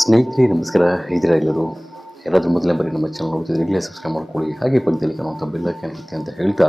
ಸ್ನೇಹಿತರೆ, ನಮಸ್ಕಾರ. ಇದ್ದೀರಾ ಎಲ್ಲರೂ? ಯಾರಾದರೂ ಮೊದಲನೇ ಬಾರಿ ನಮ್ಮ ಚಾನಲ್ ನೋಡ್ತಿದ್ರೆ ಈಗಲೇ ಸಬ್ಸ್ಕ್ರೈಬ್ ಮಾಡ್ಕೊಳ್ಳಿ. ಹಾಗೆ ಪಕ್ಕದಲ್ಲಿ ಕಾಣುವಂಥ ಬೆಲ್ಲಕ್ಕೆ ಐತೆ ಅಂತ ಹೇಳ್ತಾ,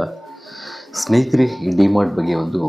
ಸ್ನೇಹಿತರೆ, ಈ ಡಿಮಾರ್ಟ್ ಬಗ್ಗೆ ಒಂದು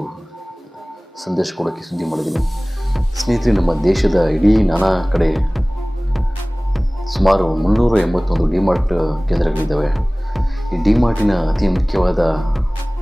ಸಂದೇಶ ಕೊಡೋಕ್ಕೆ ಸುದ್ದಿ ಮಾಡಿದ್ದೀನಿ. ಸ್ನೇಹಿತರೆ, ನಮ್ಮ ದೇಶದ ಇಡೀ ನಾನಾ ಕಡೆ ಸುಮಾರು ಮುನ್ನೂರ ಎಂಬತ್ತೊಂದು ಡಿಮಾರ್ಟ್ ಕೇಂದ್ರಗಳಿದ್ದಾವೆ. ಈ ಡಿಮಾರ್ಟಿನ ಅತಿ ಮುಖ್ಯವಾದ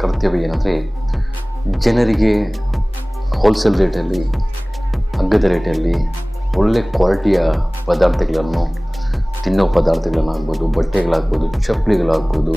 ಕರ್ತವ್ಯ ಏನಂದರೆ, ಜನರಿಗೆ ಹೋಲ್ಸೇಲ್ ರೇಟಲ್ಲಿ ಅಗ್ಗದ ರೇಟಲ್ಲಿ ಒಳ್ಳೆ ಕ್ವಾಲಿಟಿಯ ಪದಾರ್ಥಗಳನ್ನು, ತಿನ್ನೋ ಪದಾರ್ಥಗಳನ್ನಾಗ್ಬೋದು, ಬಟ್ಟೆಗಳಾಗ್ಬೋದು, ಚಪ್ಪಲಿಗಳಾಗ್ಬೋದು,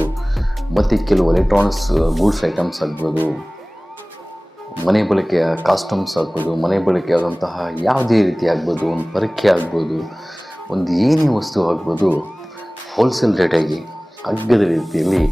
ಮತ್ತು ಕೆಲವು ಎಲೆಕ್ಟ್ರಾನಿಕ್ಸ್ ಗೂಡ್ಸ್ ಐಟಮ್ಸ್ ಆಗ್ಬೋದು, ಮನೆ ಬಳಕೆಯ ಕಾಸ್ಟ್ಯೂಮ್ಸ್ ಆಗ್ಬೋದು, ಮನೆ ಬಳಕೆಯಾದಂತಹ ಯಾವುದೇ ರೀತಿ ಆಗ್ಬೋದು, ಒಂದು ಪರಕೆ ಆಗ್ಬೋದು, ಒಂದು ಏನೇ ವಸ್ತು ಆಗ್ಬೋದು ಹೋಲ್ಸೇಲ್ ರೇಟಾಗಿ ಅಗ್ಗದ ರೀತಿಯಲ್ಲಿ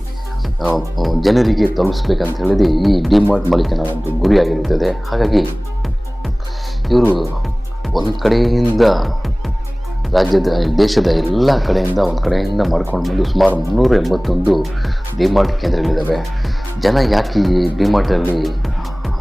ಜನರಿಗೆ ತಲುಪಿಸ್ಬೇಕಂತ ಹೇಳಿದ್ರೆ ಈ ಡಿಮಾರ್ಟ್ ಮಾಲೀಕನ ಒಂದು ಗುರಿಯಾಗಿರುತ್ತದೆ ಹಾಗಾಗಿ ಇವರು ಒಂದು ಕಡೆಯಿಂದ ರಾಜ್ಯದ, ದೇಶದ ಎಲ್ಲ ಕಡೆಯಿಂದ, ಒಂದು ಕಡೆಯಿಂದ ಮಾಡ್ಕೊಂಡು ಬಂದು ಸುಮಾರು ಮುನ್ನೂರ ಎಂಬತ್ತೊಂದು ಡಿಮಾರ್ಟ್ ಕೇಂದ್ರಗಳಿದ್ದಾವೆ ಜನ ಯಾಕೆ ಈ ಡಿಮಾರ್ಟಲ್ಲಿ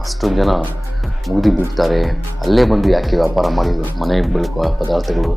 ಅಷ್ಟೊಂದು ಜನ ಮುಗಿದು ಬಿಡ್ತಾರೆ? ಅಲ್ಲೇ ಬಂದು ಯಾಕೆ ವ್ಯಾಪಾರ ಮಾಡಿ ಮನೆ ಬಳಕೆ ಪದಾರ್ಥಗಳು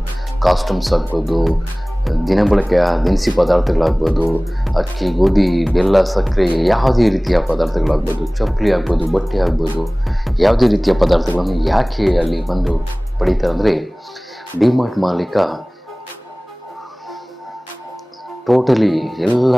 ಕಾಸ್ಟ್ಯೂಮ್ಸ್ ಆಗ್ಬೋದು ದಿನಬಳಕೆಯ ದಿನಸಿ ಪದಾರ್ಥಗಳಾಗ್ಬೋದು, ಅಕ್ಕಿ, ಗೋಧಿ, ಬೆಲ್ಲ, ಸಕ್ಕರೆ, ಯಾವುದೇ ರೀತಿಯ ಪದಾರ್ಥಗಳಾಗ್ಬೋದು, ಚಪ್ಪಲಿ ಆಗ್ಬೋದು, ಬಟ್ಟೆ ಆಗ್ಬೋದು ಯಾವುದೇ ರೀತಿಯ ಪದಾರ್ಥಗಳನ್ನು ಯಾಕೆ ಅಲ್ಲಿ ಬಂದು ಪಡೀತಾರೆ ಅಂದರೆ ಡಿಮಾರ್ಟ್ ಮಾಲೀಕ ಟೋಟಲಿ ಎಲ್ಲ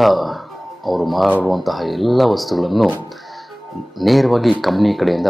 ಅವರು ಮಾಡುವಂತಹ ಎಲ್ಲ ವಸ್ತುಗಳನ್ನು ನೇರವಾಗಿ ಕಂಪ್ನಿ ಕಡೆಯಿಂದ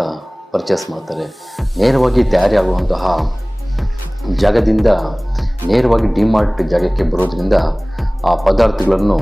ಪರ್ಚೇಸ್ ಮಾಡ್ತಾರೆ. ನೇರವಾಗಿ ತಯಾರಿಯಾಗುವಂತಹ ಜಾಗದಿಂದ, ನೇರವಾಗಿ ಡಿಮಾರ್ಟ್ ಜಾಗಕ್ಕೆ ಬರೋದರಿಂದ ಆ ಪದಾರ್ಥಗಳನ್ನು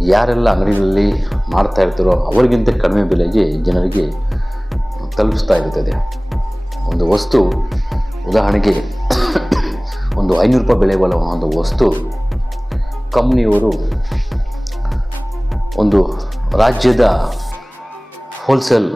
ಯಾರೆಲ್ಲ ಅಂಗಡಿಗಳಲ್ಲಿ ಮಾಡ್ತಾ ಇರ್ತಾರೋ ಅವರಿಗಿಂತ ಕಡಿಮೆ ಬೆಲೆಗೆ ಜನರಿಗೆ ತಲುಪಿಸ್ತಾ ಇರುತ್ತದೆ ಒಂದು ವಸ್ತು, ಉದಾಹರಣೆಗೆ ಒಂದು ಐನೂರು ರೂಪಾಯಿ ಬೆಲೆ ಬಲ್ಲ ಒಂದು ವಸ್ತು, ಕಂಪ್ನಿಯವರು ಒಂದು ರಾಜ್ಯದ ಹೋಲ್ಸೇಲ್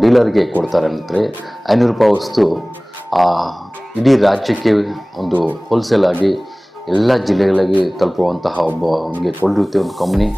ಡೀಲರ್ಗೆ ಕೊಡ್ತಾರೆ ಅಂದರೆ ಐನೂರು ರೂಪಾಯಿ ವಸ್ತು, ಆ, ಇಡೀ ರಾಜ್ಯಕ್ಕೆ ಒಂದು ಹೋಲ್ಸೇಲ್ ಆಗಿ ಎಲ್ಲ ಜಿಲ್ಲೆಗಳಿಗೆ ತಲುಪುವಂತಹ ಒಬ್ಬ ಅವನಿಗೆ ಕೊಂಡಿರುತ್ತೆ ಒಂದು ಕಂಪ್ನಿ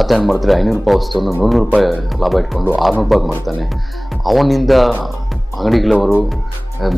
ಆತ ಏನು ಮಾಡ್ತಾರೆ ಐನೂರು ರೂಪಾಯಿ ವಸ್ತುವನ್ನು ನೂರು ರೂಪಾಯಿ ಲಾಭ ಇಟ್ಕೊಂಡು ಆರುನೂರು ರೂಪಾಯಿಗೆ ಮಾಡ್ತಾನೆ ಅವನಿಂದ ಅಂಗಡಿಗಳವರು,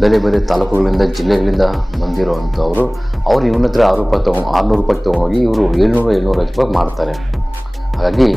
ಬೇರೆ ಬೇರೆ ತಾಲೂಕುಗಳಿಂದ, ಜಿಲ್ಲೆಗಳಿಂದ ಬಂದಿರುವಂಥವರು, ಅವರು ಇವನ ಹತ್ರ ಆರು ರೂಪಾಯಿ ತೊಗೊಂಡು, ಆರುನೂರು ರೂಪಾಯಿ ತೊಗೊಂಡೋಗಿ ಇವರು ಏಳ್ನೂರು, ಏಳ್ನೂರ ರೂಪಾಯಿ ಮಾಡ್ತಾರೆ ಹಾಗಾಗಿ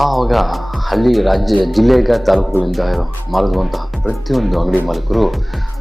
ಆವಾಗ ಹಳ್ಳಿ ರಾಜ್ಯ, ಜಿಲ್ಲೆಗ, ತಾಲೂಕುಗಳಿಂದ ಮಾರುವಂತಹ ಪ್ರತಿಯೊಂದು ಅಂಗಡಿ ಮಾಲೀಕರು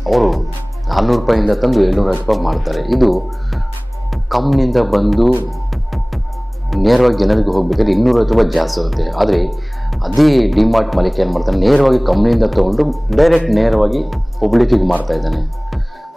ಅವರು ನಾನ್ನೂರು ರೂಪಾಯಿಂದ ತಂದು ಏಳ್ನೂರ ರೂಪಾಯಿ ಮಾಡ್ತಾರೆ ಇದು ಕಂಪ್ನಿಯಿಂದ ಬಂದು ನೇರವಾಗಿ ಜನರಿಗೆ ಹೋಗ್ಬೇಕಾದ್ರೆ ಇನ್ನೂರೈವತ್ತು ರೂಪಾಯಿ ಜಾಸ್ತಿ ಆಗುತ್ತೆ. ಆದರೆ ಅದೇ ಡಿಮಾರ್ಟ್ ಮಾಲೀಕ ಏನು ಮಾಡ್ತಾನೆ ನೇರವಾಗಿ ಕಂಪ್ನಿಯಿಂದ ತೊಗೊಂಡು ಡೈರೆಕ್ಟ್ ನೇರವಾಗಿ ಪಬ್ಲಿಕ್ಕಿಗೆ ಮಾರ್ತಾ ಇದ್ದಾನೆ.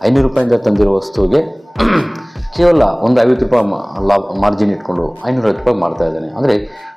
ಐನೂರು ರೂಪಾಯಿಂದ ತಂದಿರೋ ವಸ್ತುವಿಗೆ ಕೇವಲ ಒಂದು ಐವತ್ತು ರೂಪಾಯಿ ಲಾಭ ಮಾರ್ಜಿನ್ ಇಟ್ಕೊಂಡು ಐನೂರೈವತ್ತು ರೂಪಾಯಿ ಮಾರ್ತಾ ಇದ್ದಾನೆ. ಅಂದರೆ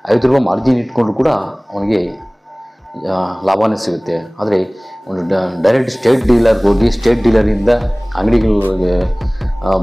ಐವತ್ತು ರೂಪಾಯಿ ಮಾರ್ಜಿನ್ ಇಟ್ಕೊಂಡು ಕೂಡ ಅವನಿಗೆ ಲಾಭನೇ ಸಿಗುತ್ತೆ. ಆದರೆ ಒಂದು ಡೈರೆಕ್ಟ್ ಸ್ಟೇಟ್ ಡೀಲರ್ಗೆ ಹೋಗಿ ಸ್ಟೇಟ್ ಡೀಲರಿಂದ ಅಂಗಡಿಗಳಿಗೆ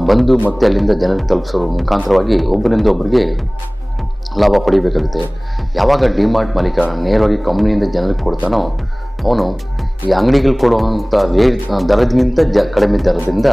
ಬಂದು ಮತ್ತೆ ಅಲ್ಲಿಂದ ಜನರಿಗೆ ತಲುಪಿಸೋ ಮುಖಾಂತರವಾಗಿ ಒಬ್ಬರಿಂದ ಒಬ್ಬರಿಗೆ ಲಾಭ ಪಡಿಬೇಕಾಗುತ್ತೆ. ಯಾವಾಗ ಡಿಮಾರ್ಟ್ ಮಾಲೀಕ ನೇರವಾಗಿ ಕಂಪ್ನಿಯಿಂದ ಜನರಿಗೆ ಕೊಡ್ತಾನೋ ಅವನು ಈ ಅಂಗಡಿಗಳು ಕೊಡುವಂಥ ರೇ ದರದಿಂದ ಜ, ಕಡಿಮೆ ದರದಿಂದ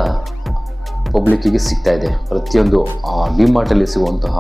ಪಬ್ಲಿಕ್ಕಿಗೆ ಸಿಗ್ತಾ ಇದೆ. ಪ್ರತಿಯೊಂದು, ಆ ಡಿಮಾರ್ಟಲ್ಲಿ ಸಿಗುವಂತಹ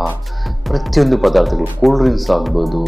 ಪ್ರತಿಯೊಂದು ಪದಾರ್ಥಗಳು ಕೂಲ್ ಡ್ರಿಂಕ್ಸ್ ಆಗ್ಬೋದು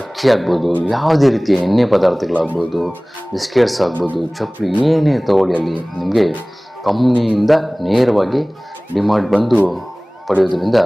ಅಕ್ಕಿ ಆಗ್ಬೋದು, ಯಾವುದೇ ರೀತಿಯ ಎಣ್ಣೆ ಪದಾರ್ಥಗಳಾಗ್ಬೋದು, ಬಿಸ್ಕೆಟ್ಸ್ ಆಗ್ಬೋದು, ಚಪ್ಪಲಿ ಏನೇ ತಗೊಳ್ಳಿ ಅಲ್ಲಿ ನಿಮಗೆ ಕಂಪ್ನಿಯಿಂದ ನೇರವಾಗಿ ಡಿಮಾರ್ಟ್ ಬಂದು ಪಡೆಯೋದ್ರಿಂದ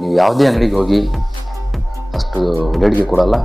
ನೀವು ಯಾವುದೇ ಅಂಗಡಿಗೆ ಹೋಗಿ ಅಷ್ಟು ರೇಟ್ಗೆ ಕೊಡಲ್ಲ.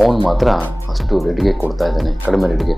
ಅವನು ಮಾತ್ರ ಅಷ್ಟು ರೇಟ್ಗೆ ಕೊಡ್ತಾ ಇದ್ದಾನೆ, ಕಡಿಮೆ ರೇಟ್ಗೆ.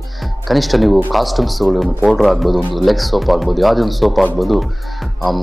ಕನಿಷ್ಠ ನೀವು ಕಾಸ್ಟ್ಯೂಮ್ಸ್ಗಳು ಒಂದು ಪೌಡ್ರ್ ಆಗ್ಬೋದು, ಒಂದು ಲೆಗ್ ಸೋಪ್ ಆಗ್ಬೋದು, ಯಾವುದೇ ಒಂದು ಸೋಪ್ ಆಗ್ಬೋದು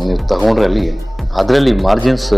ನೀವು ತಗೊಂಡ್ರೆ ಅಲ್ಲಿ, ಅದರಲ್ಲಿ ಮಾರ್ಜಿನ್ಸ್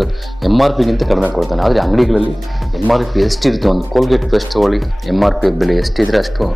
ಎಂ ಆರ್ ಪಿಗಿಂತ ಕಡಿಮೆ ಕೊಡ್ತಾನೆ. ಆದರೆ ಅಂಗಡಿಗಳಲ್ಲಿ ಎಂ ಆರ್ ಪಿ ಎಷ್ಟಿರುತ್ತೆ? ಒಂದು ಕೋಲ್ಗೇಟ್ ಪೇಸ್ಟ್ ತೊಗೊಳ್ಳಿ ಎಂ ಆರ್ ಪಿ ಬೆಲೆ ಎಷ್ಟಿದ್ರೆ ಅಷ್ಟು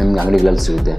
ನಿಮ್ಗೆ ಅಂಗಡಿಗಳಲ್ಲಿ ಸಿಗುತ್ತೆ.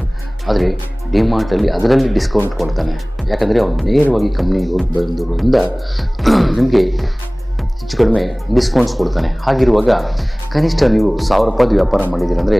ಆದರೆ ಡಿಮಾರ್ಟಲ್ಲಿ ಅದರಲ್ಲಿ ಡಿಸ್ಕೌಂಟ್ ಕೊಡ್ತಾನೆ. ಯಾಕಂದರೆ ಅವ್ನು ನೇರವಾಗಿ ಕಂಪ್ನಿಗೆ ಹೋಗಿ ಬಂದಿರೋದ್ರಿಂದ ನಿಮಗೆ ಹೆಚ್ಚು ಕಡಿಮೆ ಡಿಸ್ಕೌಂಟ್ಸ್ ಕೊಡ್ತಾನೆ. ಹಾಗಿರುವಾಗ ಕನಿಷ್ಠ ನೀವು ಸಾವಿರ ರೂಪಾಯಿ ವ್ಯಾಪಾರ ಮಾಡಿದ್ದೀರಂದರೆ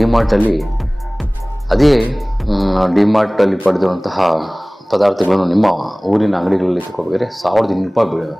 ಡಿಮಾರ್ಟಲ್ಲಿ ಅದೇ ಡಿಮಾರ್ಟಲ್ಲಿ ಪಡೆದಿರುವಂತಹ ಪದಾರ್ಥಗಳನ್ನು ನಿಮ್ಮ ಊರಿನ ಅಂಗಡಿಗಳಲ್ಲಿ ತಗೋಬೇಕಾದ್ರೆ ಸಾವಿರದ ಇನ್ನೂರು ರೂಪಾಯಿ ಬೀಳ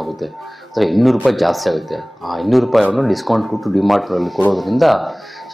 ಆಗುತ್ತೆ. ಅಂದರೆ ಇನ್ನೂರು ರೂಪಾಯಿ ಜಾಸ್ತಿ ಆಗುತ್ತೆ. ಆ ಇನ್ನೂರು ರೂಪಾಯಿಯನ್ನು ಡಿಸ್ಕೌಂಟ್ ಕೊಟ್ಟು ಡಿಮಾರ್ಟ್ನಲ್ಲಿ ಕೊಡೋದ್ರಿಂದ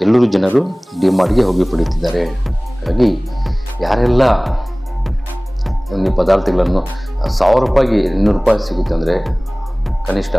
ಎಲ್ಲರೂ ಜನರು ಡಿಮಾರ್ಟ್ಗೆ ಹೋಗಿ ಪಡೆಯುತ್ತಿದ್ದಾರೆ. ಹಾಗಾಗಿ ಯಾರೆಲ್ಲ ಈ ಪದಾರ್ಥಗಳನ್ನು ಸಾವಿರ ರೂಪಾಯಿಗೆ ಇನ್ನೂರು ರೂಪಾಯಿ ಸಿಗುತ್ತೆ ಅಂದರೆ ಕನಿಷ್ಠ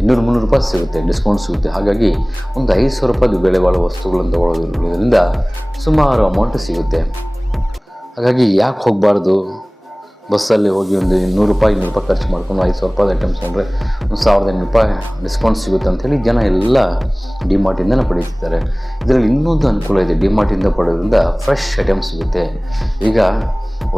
ಇನ್ನೂರು ಮುನ್ನೂರು ರೂಪಾಯಿ ಸಿಗುತ್ತೆ, ಡಿಸ್ಕೌಂಟ್ ಸಿಗುತ್ತೆ. ಹಾಗಾಗಿ ಒಂದು ಐದು ಸಾವಿರ ರೂಪಾಯಿ ಬೆಲೆ ಬಾಳುವ ವಸ್ತುಗಳನ್ನು ತಗೊಳ್ಳೋದ್ರಿಂದ ಸುಮಾರು ಅಮೌಂಟ್ ಸಿಗುತ್ತೆ. ಹಾಗಾಗಿ ಯಾಕೆ ಹೋಗಬಾರ್ದು? ಬಸ್ಸಲ್ಲಿ ಹೋಗಿ ಒಂದು ಇನ್ನೂರು ರೂಪಾಯಿ ಇನ್ನೂರು ರೂಪಾಯಿ ಖರ್ಚು ಮಾಡ್ಕೊಂಡು ಐದು ಸಾವಿರ ರೂಪಾಯಿ ಐಟಮ್ಸ್ ಅಂದರೆ ಒಂದು ಸಾವಿರದ ಐನೂರು ರೂಪಾಯಿ ಡಿಸ್ಕೌಂಟ್ ಸಿಗುತ್ತೆ ಅಂಥೇಳಿ ಜನ ಎಲ್ಲ ಡಿಮಾರ್ಟಿಂದನೇ ಪಡೀತಿದ್ದಾರೆ ಇದರಲ್ಲಿ ಇನ್ನೊಂದು ಅನುಕೂಲ ಇದೆ. ಡಿಮಾರ್ಟಿಂದ ಪಡೋದ್ರಿಂದ ಫ್ರೆಶ್ ಐಟಮ್ಸ್ ಸಿಗುತ್ತೆ. ಈಗ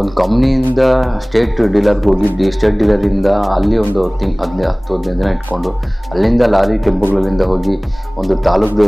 ಒಂದು ಕಂಪ್ನಿಯಿಂದ ಸ್ಟೇಟ್ ಡೀಲರ್ಗೆ ಹೋಗಿ ಡಿ ಸ್ಟೇಟ್ ಡೀಲರಿಂದ ಅಲ್ಲಿ ಒಂದು ತಿಂಗ್ ಹದಿನೈದು ಹತ್ತು, ಹದಿನೈದು ದಿನ ಇಟ್ಕೊಂಡು ಅಲ್ಲಿಂದ ಲಾರಿ ಟೆಂಪೋಗಳಿಂದ ಹೋಗಿ ಒಂದು ತಾಲೂಕು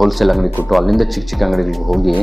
ಹೋಲ್ಸೇಲ್ ಅಂಗಡಿ ಕೊಟ್ಟು ಅಲ್ಲಿಂದ ಚಿಕ್ಕ ಚಿಕ್ಕ ಅಂಗಡಿಗಳಿಗೆ ಹೋಗಿ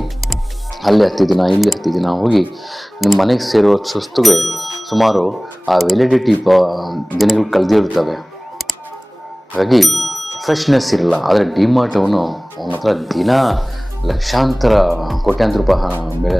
ಅಲ್ಲಿ ಹತ್ತು ದಿನ ಇಲ್ಲಿ ಹತ್ತು ದಿನ ಹೋಗಿ ನಿಮ್ಮ ಮನೆಗೆ ಸೇರೋ ಸುಸ್ತುಗೆ ಸುಮಾರು ಆ ವ್ಯಾಲಿಡಿಟಿ ಪ, ದಿನಗಳು ಕಳೆದಿರ್ತವೆ ಹಾಗಾಗಿ ಫ್ರೆಶ್ನೆಸ್ ಇರಲ್ಲ, ಆದರೆ ಡಿಮಾರ್ಟ್ ಅವನು ಅವನ ಹತ್ರ ದಿನ ಲಕ್ಷಾಂತರ ಕೋಟ್ಯಾಂತರ ರೂಪಾಯಿ, ಬೆಳೆ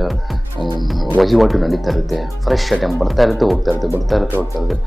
ವಹಿವಾಟು ನಡೀತಾ ಇರುತ್ತೆ. ಫ್ರೆಶ್ ಐಟಮ್ ಬರ್ತಾ ಇರುತ್ತೆ, ಹೋಗ್ತಾ ಇರುತ್ತೆ, ಬರ್ತಾ ಇರುತ್ತೆ, ಹೋಗ್ತಾ ಇರುತ್ತೆ.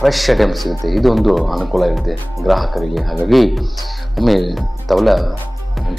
ಫ್ರೆಶ್ ಐಟಮ್ ಸಿಗುತ್ತೆ ಇದೊಂದು ಅನುಕೂಲ ಇರುತ್ತೆ ಗ್ರಾಹಕರಿಗೆ. ಹಾಗಾಗಿ ಒಮ್ಮೆ ತಾವೆಲ್ಲ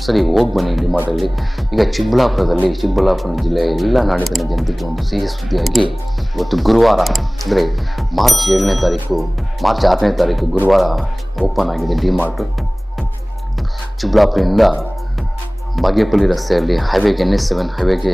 ಸರಿ ಹೋಗಿ ಬನ್ನಿ ಡಿಮಾರ್ಟಲ್ಲಿ ಈಗ ಚಿಕ್ಕಬಳ್ಳಾಪುರದಲ್ಲಿ, ಚಿಕ್ಕಬಳ್ಳಾಪುರ ಜಿಲ್ಲೆಯ ಎಲ್ಲ ನಾಡಿನ ಜನತೆಗೆ ಒಂದು ಸಿಹಿ ಸುದ್ದಿಯಾಗಿ ಇವತ್ತು ಗುರುವಾರ, ಅಂದರೆ ಮಾರ್ಚ್ ಏಳನೇ ತಾರೀಕು, ಮಾರ್ಚ್ ಆರನೇ ತಾರೀಕು ಗುರುವಾರ ಓಪನ್ ಆಗಿದೆ ಡಿಮಾರ್ಟು ಚಿಕ್ಕಬಳ್ಳಾಪುರದಿಂದ ಬಾಗೇಪಲ್ಲಿ ರಸ್ತೆಯಲ್ಲಿ ಹೈವೇಗೆ, ಎನ್ ಎಸ್ ಸೆವೆನ್ ಹೈವೇಗೆ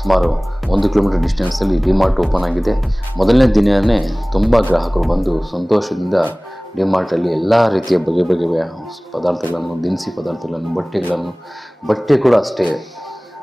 ಸುಮಾರು ಒಂದು ಕಿಲೋಮೀಟರ್ ಡಿಸ್ಟೆನ್ಸಲ್ಲಿ ಡಿಮಾರ್ಟ್ ಓಪನ್ ಆಗಿದೆ. ಮೊದಲನೇ ದಿನವೇ ತುಂಬ ಗ್ರಾಹಕರು ಬಂದು ಸಂತೋಷದಿಂದ ಡಿಮಾರ್ಟಲ್ಲಿ ಎಲ್ಲ ರೀತಿಯ ಬಗೆ ಬಗೆಯ ಪದಾರ್ಥಗಳನ್ನು, ದಿನಸಿ ಪದಾರ್ಥಗಳನ್ನು, ಬಟ್ಟೆಗಳನ್ನು, ಬಟ್ಟೆ ಕೂಡ ಅಷ್ಟೇ.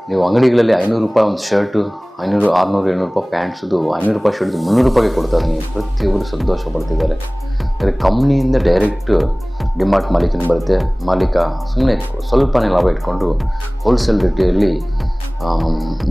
ನೀವು ಅಂಗಡಿಗಳಲ್ಲಿ ಐನೂರು ರೂಪಾಯಿ ಒಂದು ಶರ್ಟು, ಐನೂರು, ಆರುನೂರು, ಏಳ್ನೂರು ರೂಪಾಯಿ ಪ್ಯಾಂಟ್ಸ್ದು, ಐನೂರು ರೂಪಾಯಿ ಶರ್ಟ್ದು ಮುನ್ನೂರು ರೂಪಾಯಿಗೆ ಕೊಡ್ತಾರೆ. ನೀವು ಪ್ರತಿಯೊಬ್ಬರು ಸಂತೋಷ ಪಡ್ತಿದ್ದಾರೆ. ಅಂದರೆ ಕಂಪ್ನಿಯಿಂದ ಡೈರೆಕ್ಟ್ ಡಿಮಾರ್ಟ್ ಮಾಲೀಕನ ಬರುತ್ತೆ. ಮಾಲೀಕ ಸುಮ್ಮನೆ ಸ್ವಲ್ಪನೇ ಲಾಭ ಇಟ್ಕೊಂಡು ಹೋಲ್ಸೇಲ್ ರೇಟಲ್ಲಿ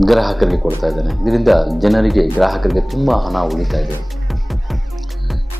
ಗ್ರಾಹಕರಿಗೆ ಕೊಡ್ತಾ ಇದ್ದಾನೆ. ಇದರಿಂದ ಜನರಿಗೆ, ಗ್ರಾಹಕರಿಗೆ ತುಂಬ ಹಣ ಉಳಿತಾ ಇದೆ.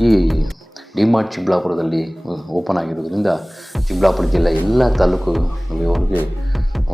ಈ ಡಿಮಾರ್ಟ್ ಚಿಕ್ಕಬಳ್ಳಾಪುರದಲ್ಲಿ ಓಪನ್ ಆಗಿರೋದ್ರಿಂದ ಚಿಕ್ಕಬಳ್ಳಾಪುರ ಜಿಲ್ಲೆ ಎಲ್ಲ ತಾಲೂಕುಗಳಿಗೆ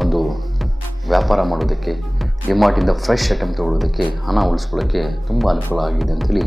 ಒಂದು ವ್ಯಾಪಾರ ಮಾಡೋದಕ್ಕೆ ಡಿಮಾರ್ಟಿಂದ ಫ್ರೆಶ್ ಐಟಮ್ ತೊಗೊಳ್ಳೋದಕ್ಕೆ ಹಣ ಉಳಿಸ್ಕೊಳ್ಳೋಕ್ಕೆ ತುಂಬ ಅನುಕೂಲ ಆಗಿದೆ ಅಂತೇಳಿ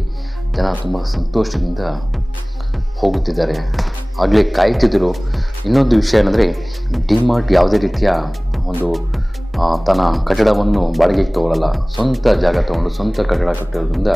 ಜನ ತುಂಬ ಸಂತೋಷದಿಂದ ಹೋಗುತ್ತಿದ್ದಾರೆ. ಆಗಲೇ ಕಾಯ್ತಿದ್ದರು ಇನ್ನೊಂದು ವಿಷಯ ಏನಂದರೆ ಡಿಮಾರ್ಟ್ ಯಾವುದೇ ರೀತಿಯ ಒಂದು ತನ್ನ ಕಟ್ಟಡವನ್ನು ಬಾಡಿಗೆಗೆ ತಗೊಳ್ಳಲ್ಲ, ಸ್ವಂತ ಜಾಗ ತೊಗೊಂಡು ಸ್ವಂತ ಕಟ್ಟಡ ಕಟ್ಟಿರೋದ್ರಿಂದ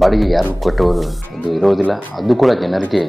ಬಾಡಿಗೆ ಯಾರಿಗೂ ಕಟ್ಟೋದು ಇದು ಇರೋದಿಲ್ಲ. ಅದು ಕೂಡ ಜನರಿಗೆ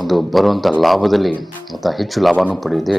ಒಂದು ಬರುವಂಥ ಲಾಭದಲ್ಲಿ ಅಥವಾ ಹೆಚ್ಚು ಲಾಭನೂ ಪಡೆಯದೆ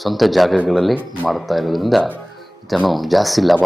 ಸ್ವಂತ ಜಾಗಗಳಲ್ಲಿ ಮಾಡ್ತಾ ಇರೋದ್ರಿಂದ ಇದನ್ನು ಜಾಸ್ತಿ ಲಾಭ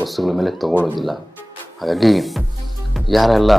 ವಸ್ತುಗಳ ಮೇಲೆ ತಗೊಳ್ಳೋದಿಲ್ಲ. ಹಾಗಾಗಿ ಯಾರೆಲ್ಲ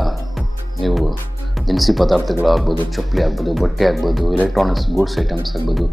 ನೀವು ದಿನಸಿ ಪದಾರ್ಥಗಳಾಗ್ಬೋದು, ಚಪ್ಪಲಿ ಆಗ್ಬೋದು, ಬಟ್ಟೆ ಆಗ್ಬೋದು ಎಲೆಕ್ಟ್ರಾನಿಕ್ಸ್ ಗೂಡ್ಸ್ ಐಟಮ್ಸ್ ಆಗ್ಬೋದು,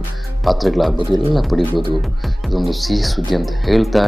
ಪಾತ್ರೆಗಳಾಗ್ಬೋದು, ಎಲ್ಲ ಪಡಿಬೋದು ಇದೊಂದು ಸಿಹಿ ಸುದ್ದಿ ಅಂತ ಹೇಳ್ತಾ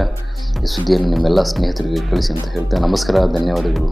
ಈ ಸುದ್ದಿಯನ್ನು ನಿಮ್ಮೆಲ್ಲ ಸ್ನೇಹಿತರಿಗೆ ಕಳಿಸಿ ಅಂತ ಹೇಳ್ತಾ ನಮಸ್ಕಾರ ಧನ್ಯವಾದಗಳು.